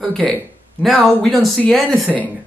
Okay, now we don't see anything.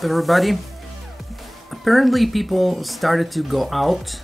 Up, everybody? Apparently, people started to go out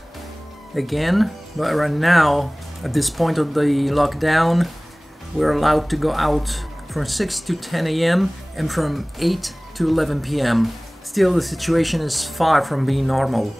again, but right now, at this point of the lockdown, we're allowed to go out from 6 to 10 a.m. and from 8 to 11 p.m. Still, the situation is far from being normal.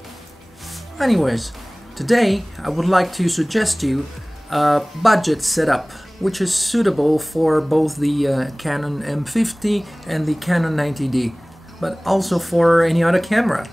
Anyways, today I would like to suggest you a budget setup which is suitable for both the uh, Canon M50 and the Canon 90D, but also for any other camera.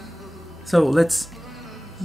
So let's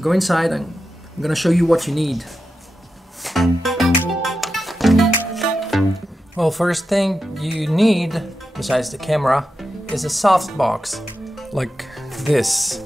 go inside and I'm gonna show you what you need. Well, first thing you need, besides the camera, is a softbox like this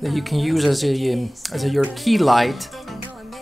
that you can use as a um, as a, your key light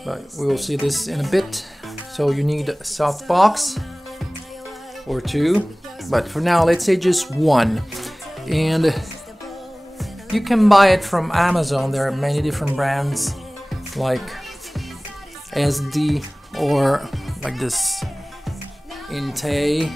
but we will see this in a bit so you need a soft box or two but for now let's say just one. And you can buy it from Amazon. There are many different brands like SD or like this Intei.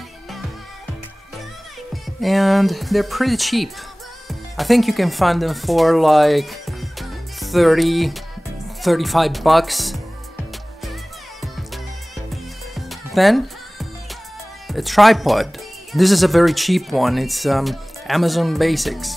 And they're pretty cheap. I think you can find them for like 30 35 bucks. Then a tripod this is a very cheap one. It's um, Amazon Basics.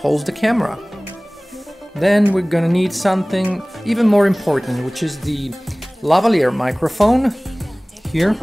Holds the camera. Then we're gonna need something even more important which is the lavalier microphone. Here.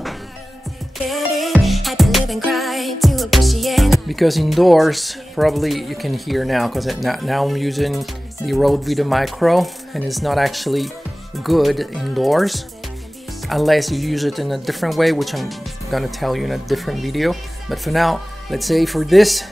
Because indoors probably you can hear now because now I'm using the Rode Video Micro and it's not actually good indoors unless you use it in a different way which I'm gonna tell you in a different video. But for now let's say for this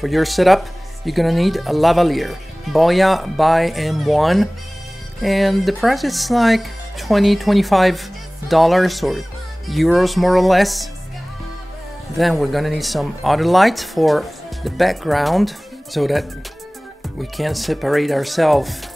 for your setup you're gonna need a lavalier Boya BY-M1 and the price is like 20 25 dollars or euros more or less. Then we're gonna need some other lights for the background so that we can separate ourselves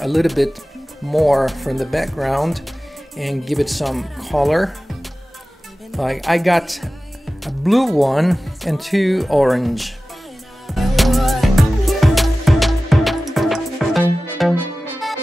a little bit more from the background and give it some color. Like I got a blue one and two orange.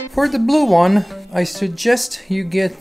For the blue one I suggest you get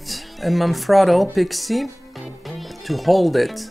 a Manfrotto Pixie to hold it.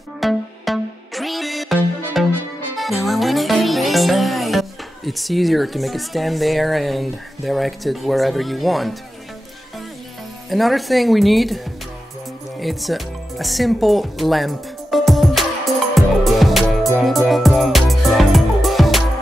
It's easier to make it stand there and direct it wherever you want. Another thing we need, it's a, a simple lamp.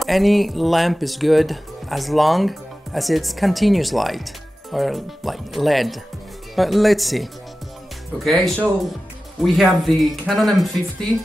Any lamp is good as long as it's continuous light or like LED. But let's see. Okay, so we have the Canon M50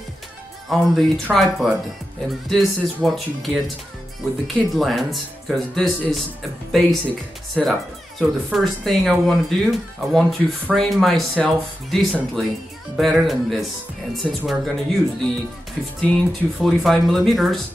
on the tripod and this is what you get with the kit lens because this is a basic setup. So the first thing I want to do, I want to frame myself decently better than this. And since we're going to use the 15 to 45 millimeters,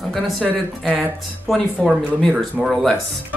I'm gonna set it at 24 millimeters more or less.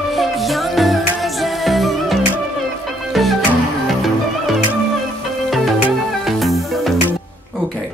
Okay,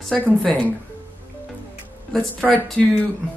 second thing, let's try to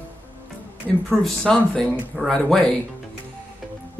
improve something right away.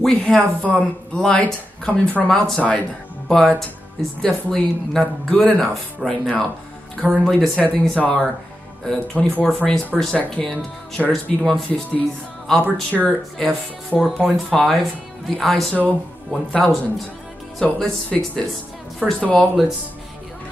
We have um, light coming from outside, but it's definitely not good enough right now. Currently the settings are uh, 24 frames per second, shutter speed 150, aperture f4.5, the ISO 1000. So let's fix this. First of all, let's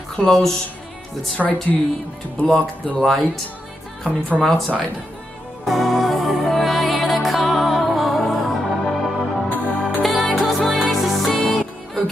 close, let's try to, to block the light coming from outside.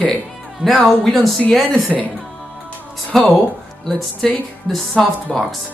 Okay, now we don't see anything. So let's take the softbox.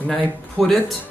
And I put it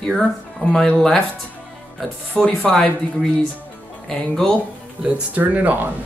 here on my left at 45 degrees angle. Let's turn it on.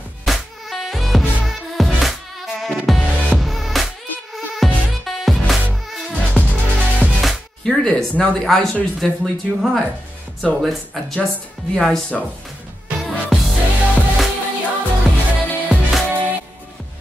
Here it is. Now the ISO is definitely too high. So let's adjust the ISO.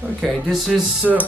Okay, this is uh,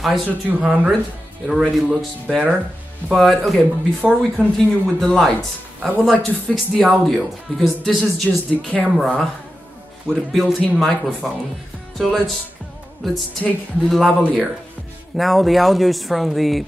ISO 200. It already looks better. But okay, before we continue with the lights, I would like to fix the audio because this is just the camera with a built-in microphone. So let's let's take the lavalier. Now the audio is from the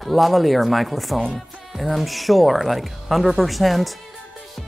lavalier microphone and I'm sure like 100%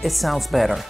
it sounds better.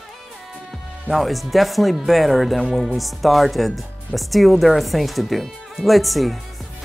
Now it's definitely better than when we started, but still there are things to do. Let's see,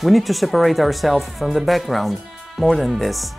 we need to separate ourselves from the background more than this.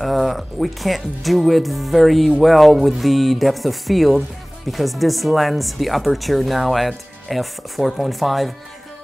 Uh, we can't do it very well with the depth of field because this lens, the aperture now at f4.5,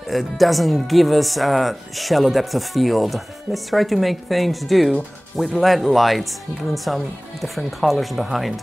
uh, doesn't give us a shallow depth of field. Let's try to make things do with LED lights, giving some different colors behind.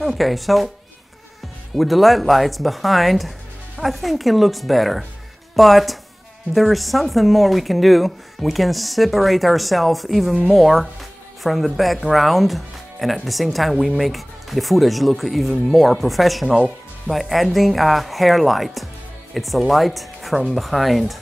Okay, so with the LED lights behind, I think it looks better. But there is something more we can do. We can separate ourselves even more from the background and at the same time we make the footage look even more professional by adding a hair light. It's a light from behind.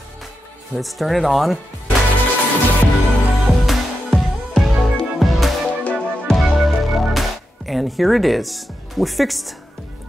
Let's turn it on. And here it is. We fixed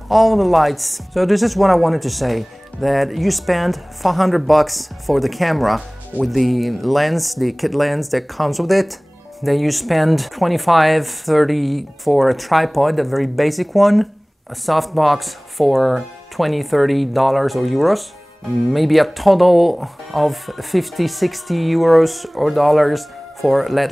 all the lights. So this is what I wanted to say, that you spend 500 bucks for the camera with the lens, the kit lens that comes with it. Then you spend 25, 30 for a tripod, a very basic one, a softbox for 20, 30 dollars or euros, maybe a total of 50, 60 euros or dollars for LED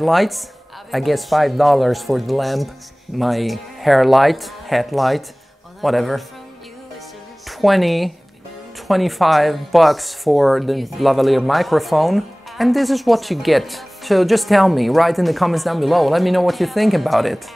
lights. I guess five dollars for the lamp, my hair light, headlight, whatever. 20, 25 bucks for the lavalier microphone, and this is what you get. So just tell me, write in the comments down below, let me know what you think about it.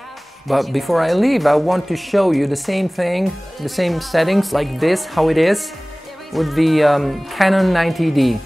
But before I leave, I want to show you the same thing, the same settings like this, how it is, with the um, Canon 90D.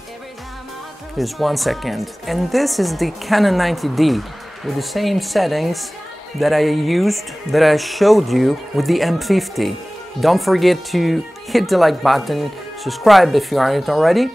Just one second. And this is the Canon 90D with the same settings that I used, that I showed you with the M50. Don't forget to hit the like button, subscribe if you aren't already,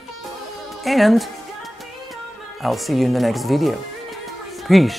and I'll see you in the next video. Peace.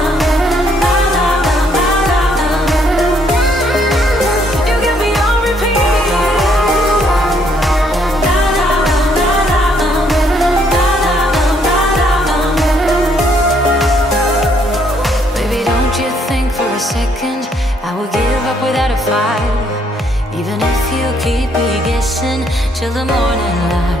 Till the morning light.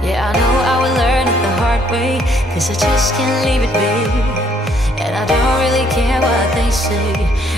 Yeah, I know I will learn it the hard way, cause I just can't leave it be. And I don't really care what they say,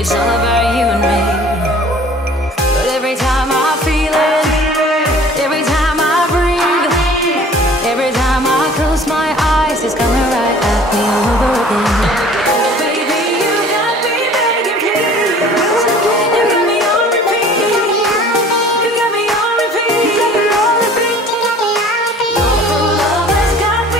it's all about you and me.